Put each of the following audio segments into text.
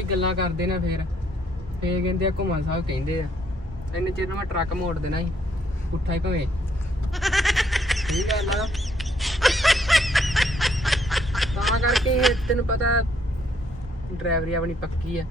ਉਹੀ ਗੱਲਾਂ ਕਰਦੇ ਨੇ ਫੇਰ। ਫੇਰ ਕਹਿੰਦੇ ਆ, ਘੁੰਮਣ ਸਾਹਿਬ ਕਹਿੰਦੇ ਆ। ਇੰਨੇ ਚਿਰ ਨੂੰ ਮੈਂ ਟਰੱਕ ਮੋੜ ਦੇਣਾ ਸੀ। ਪੁੱਠਾ ਹੀ ਭਵੇਂ। ਠੀਕ ਗੱਲ ਆ। ਤਾਂ ਕਰਕੇ ਇਹ ਤੈਨੂੰ ਪਤਾ, ਡਰਾਈਵਰੀ ਆਪਣੀ ਪੱਕੀ ਆ।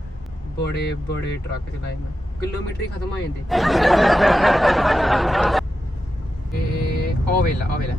ਬੜੇ ਬੜੇ ਟਰੱਕ ਚਲਾਏ ਮੈਂ। ਕਿਲੋਮੀਟਰ ਹੀ ਖਤਮ ਹੋ ਜਾਂਦੇ। ਤੇ ਉਹ ਵੇਲਾ ਉਹ ਵੇਲਾ।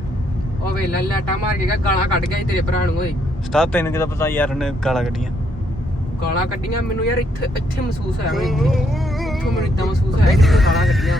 ਉਹ ਵੇਲਾ, ਲਾਟਾ ਮਾਰ ਕੇ ਗਿਆ, ਗਾਲਾਂ ਕੱਢ ਗਿਆ ਸੀ ਤੇਰੇ ਭਰਾ ਨੂੰ ਓਏ। ਉਸਤਾਦ, ਤੈਨੂੰ ਕਿਦਾਂ ਪਤਾ ਯਾਰ ਉਹਨੇ ਗਾਲਾਂ ਕੱਢੀਆਂ? ਗਾਲਾਂ ਕੱਢੀਆਂ ਮੈਨੂੰ ਯਾਰ ਇੱਥੇ ਇੱਥੇ ਮਹਿਸੂਸ ਹੋਇਆ ਮੈਨੂੰ ਇੱਥੇ ਇੱਥੋਂ ਮੈਨੂੰ ਇਦਾਂ ਮਹਿਸੂਸ ਹੋਇਆ ਕਿ ਗਾਲਾਂ ਕੱਢੀਆਂ।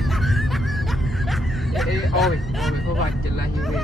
ਇਹ- ਓਵੇ ਓਵੇ ਉਹ ਵੱਜ ਚੱਲਾ ਹੀ ਓਵੇ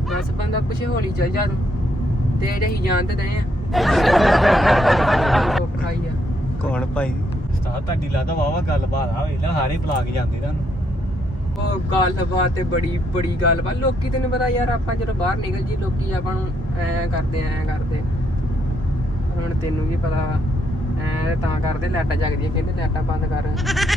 ਬਸ ਬੰਦਾ ਪੁੱਛੇ ਹੌਲੀ ਚੱਲ ਜਾ ਤੂੰ। ਤੇਜ ਹੀ ਜਾਣਦੇ ਦਏ ਆ। ਕੌਣ ਭਾਈ? ਉਸਤਾਦ ਤੁਹਾਡੀ ਲੱਗਦਾ ਵਾਵਾ ਗੱਲ ਬਾਤ ਆ ਵੇਲਾ ਹਾਰੇ ਬੁਲਾ ਕੇ ਜਾਂਦੇ ਤੁਹਾਨੂੰ। ਉਹ ਗੱਲਬਾਤ ਤੇ ਬੜੀ ਬੜੀ ਗੱਲਬਾਤ। ਲੋਕੀ ਤੈਨੂੰ ਪਤਾ ਯਾਰ ਆਪਾਂ ਜਦੋਂ ਬਾਹਰ ਨਿਕਲ ਜੀ ਲੋਕੀ ਆਪਾਂ ਨੂੰ ਐ ਕਰਦੇ ਐ ਕਰਦੇ। ਹੁਣ ਤੈਨੂੰ ਵੀ ਪਤਾ ਐ ਤਾਂ ਕਰਦੇ ਲਾਈਟਾਂ ਜਗਦੀਆਂ ਕਹਿੰਦੇ ਲਾਈਟਾਂ ਬੰਦ ਕਰ।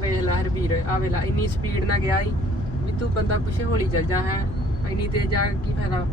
ਵੇਖ ਲਾ ਹਰਬੀਰ ਆ ਵੇਖ ਲਾ ਇੰਨੀ ਸਪੀਡ ਨਾਲ ਗਿਆ ਸੀ ਵੀ ਤੂੰ ਬੰਦਾ ਪੁੱਛੇ ਹੌਲੀ ਚੱਲ ਜਾ ਹੈ। ਇੰਨੀ ਤੇਜ਼ ਜਾ ਕੇ ਕੀ ਫਾਇਦਾ?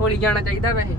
ਹੌਲੀ ਜਾਣਾ ਚਾਹੀਦਾ ਵੈਸੇ।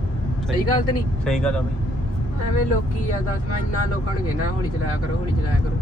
ਸਹੀ ਗੱਲ ਤੇ ਨਹੀਂ? ਸਹੀ ਗੱਲ ਆ ਬਈ। ਐਵੇਂ ਲੋਕੀ ਆ ਦੱਸ ਮੈਂ ਇੰਨਾ ਲੋਕਾਂ ਨੂੰ ਕਹਿਣਾ ਹੌਲੀ ਚਲਾਇਆ ਕਰੋ ਹੌਲੀ ਚਲਾਇਆ ਕਰੋ।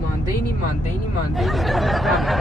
ਮੰਨਦੇ ਹੀ ਨਹੀਂ ਮੰਨਦੇ ਹੀ ਨਹੀਂ ਮੰਨਦੇ ਹੀ ਨਹੀਂ।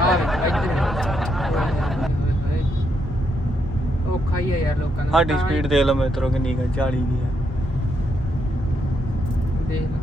ਆ ਵੇ ਇੱਧਰ। ਔਖਾ ਹੀ ਆ ਯਾਰ ਲੋਕਾਂ ਦਾ ਸਾਡੀ ਤਾਂ ਸਪੀਡ ਦੇਖ ਲਓ ਮਿੱਤਰੋ ਕਿੰਨੀ ਕੁ 40 ਦੀ ਆ ਦੇਖ ਲਾ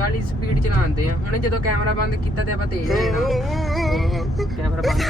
40 ਸਪੀਡ ਚਲਾਉਂਦੇ ਆ। ਹੁਣ ਜਦੋਂ ਕੈਮਰਾ ਬੰਦ ਕੀਤਾ ਤੇ ਆਪਾਂ ਤੇਜ਼ ਹੋ ਜਾਣਾ ਕੈਮਰਾ ਬੰਦ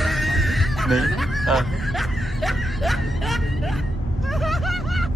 ਨਹੀਂ ਹਾਂ।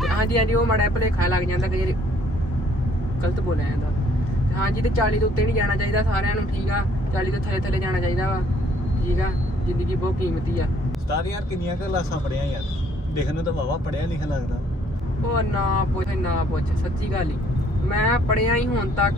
ਹਾਂਜੀ ਹਾਂਜੀ ਉਹ ਮੜਾ ਭਲੇਖਾ ਲੱਗ ਜਾਂਦਾ ਕਿ ਜਿਹੜੀ ਗਲਤ ਬੋਲਿਆ ਜਾਂਦਾ। ਤੇ ਹਾਂਜੀ ਤੇ 40 ਤੋਂ ਉੱਤੇ ਨਹੀਂ ਜਾਣਾ ਚਾਹੀਦਾ ਸਾਰਿਆਂ ਨੂੰ ਠੀਕ ਆ। 40 ਤੋਂ ਥੱਲੇ ਥੱਲੇ ਜਾਣਾ ਚਾਹੀਦਾ ਵਾ। ਠੀਕ ਆ। ਜ਼ਿੰਦਗੀ ਬਹੁਤ ਕੀਮਤੀ ਆ। ਉਸਤਾਦ ਯਾਰ ਕਿੰਨੀਆਂ ਕਲਾਸਾਂ ਪੜਿਆ ਯਾਰ? ਦੇਖਣ ਨੂੰ ਤਾਂ ਵਾਵਾ ਪੜਿਆ ਲਿਖਿਆ ਲੱਗਦਾ। ਉਹ ਨਾ ਪੁੱਛ ਨਾ ਪੁੱਛ ਸੱਚੀ ਗੱਲ ਹੀ ਮੈਂ ਪੜਿਆ ਹੀ ਹੁਣ ਤੱਕ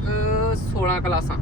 16 ਕਲਾਸਾਂ।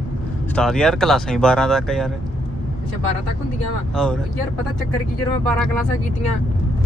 ਉਸਤਾਦ ਯਾਰ ਕਲਾਸਾਂ ਹੀ 12 ਤੱਕ ਯਾਰ। ਅੱਛਾ 12 ਤੱਕ ਹੁੰਦੀਆਂ ਵਾ? ਹੋਰ। ਯਾਰ ਪਤਾ ਚੱਕਰ ਕੀ ਜਦੋਂ ਮੈਂ 12 ਕਲਾਸਾਂ ਕੀਤੀਆਂ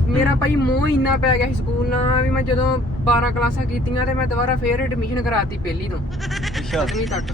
ਮੇਰਾ ਭਾਈ ਮੋਹ ਇੰਨਾ ਪੈ ਗਿਆ ਸੀ ਸਕੂਲ ਨਾਲ ਵੀ ਮੈਂ ਜਦੋਂ 12 ਕਲਾਸਾਂ ਕੀਤੀਆਂ ਤੇ ਮੈਂ ਦੁਬਾਰਾ ਫੇਰ ਐਡਮਿਸ਼ਨ ਕਰਾਤੀ ਪਹਿਲੀ ਤੋਂ ਅੱਛਾ। 7ਵੀਂ ਤੱਕ।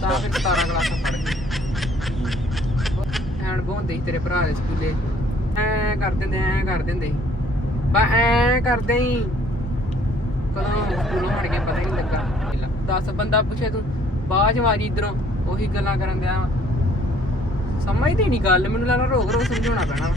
ਤਾਂ ਫਿਰ 17 ਕਲਾਸਾਂ ਪੜ੍ਹ ਗਈ। ਬੋਂਦੇ ਸੀ ਤੇਰੇ ਭਰਾ ਦੇ ਸਕੂਲੇ। ਐ ਕਰ ਦਿੰਦੇ ਐ ਕਰ ਦਿੰਦੇ ਬਾ ਐ ਕਰਦੇ ਹੀ ਕਦੋਂ ਸਕੂਲੋਂ ਹਟ ਕੇ ਪਤਾ ਹੀ ਨਹੀਂ ਲੱਗਾ। 10 ਬੰਦਾ ਪੁੱਛੇ ਤੂੰ ਬਾਜ ਵਾਰੀ ਇਧਰੋਂ, ਉਹੀ ਗੱਲਾਂ ਕਰਨ ਦਿਆ ਵਾਂ। ਸਮਝਦੀ ਨਹੀਂ ਗੱਲ, ਮੈਨੂੰ ਲੱਗਦਾ ਰੋਕ ਰੋਕ ਸਮਝਾਉਣਾ ਪੈਣਾ ਵਾ।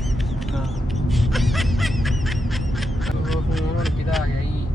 ਉਹ ਫੋਨ ਹੁਣ ਕਿਹਦਾ ਆ ਗਿਆ ਜੀ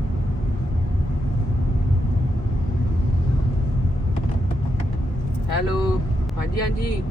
ਹੈਲੋ, ਹਾਂਜੀ ਹਾਂਜੀ।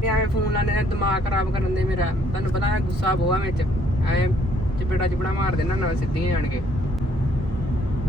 ਤੇ ਐਵੇਂ ਫੋਨ ਲਾਣੇ ਨਾਲ ਦਿਮਾਗ ਖਰਾਬ ਕਰਨ ਦੇ ਮੇਰਾ, ਤੁਹਾਨੂੰ ਪਤਾ ਹੈ ਗੁੱਸਾ ਬੋਆ ਵਿੱਚ। ਐ ਚਪੇੜਾ ਚਪੜਾ ਮਾਰ ਦੇਣਾ ਨਾਲ ਸਿੱਧੀਆਂ ਆਣ ਕੇ।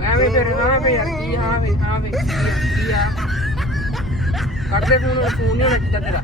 ਐਵੇਂ ਫਿਰ ਹਾਂ ਵੇ ਯਾਰ ਕੀ ਹਾਂ ਵੇ ਹਾਂ ਵੇ ਕੀ ਆ, ਕੀ ਆ। ਕੱਢ ਦੇ ਫੋਨ ਫੋਨ ਨਹੀਂ ਹੋਣਾ ਚਾਹੀਦਾ ਤੇਰਾ।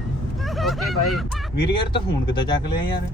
ਓਕੇ ਬਾਈ ਵੀਰ ਯਾਰ ਤਾਂ ਫੋਨ ਕਿੱਦਾਂ ਚੱਕ ਲਿਆ ਯਾਰ?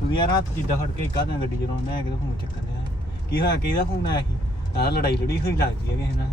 ਤੂੰ ਯਾਰ ਹੱਥ ਜਿੱਦਾਂ ਫੜ ਕੇ ਕਾਹਦਾ ਗੱਡੀ ਚਲਾਉਣ ਮੈਂ ਕਿਹਦਾ ਫੋਨ ਚੱਕ ਲਿਆ ਕੀ ਹੋਇਆ ਕਿਹਦਾ ਫੋਨ ਆਇਆ ਸੀ? ਆ ਲੜਾਈ ਲੜੀ ਹੋਈ ਲੱਗਦੀ ਹੈ ਕਿਸੇ ਨਾਲ।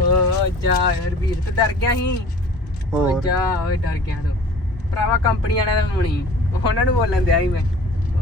ਓਹ ਜਾ ਯਾਰ ਵੀਰ ਤੂੰ ਡਰ ਗਿਆ ਸੀ? ਓ ਜਾ ਓਏ ਡਰ ਗਿਆ ਤੂੰ। ਭਰਾਵਾ ਕੰਪਨੀ ਵਾਲਿਆਂ ਦਾ ਫੋਨ ਉਹਨਾਂ ਨੂੰ ਬੋਲਣ ਦਿਆ ਸੀ ਮੈਂ।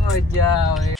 ਓ ਜਾ ਓਏ।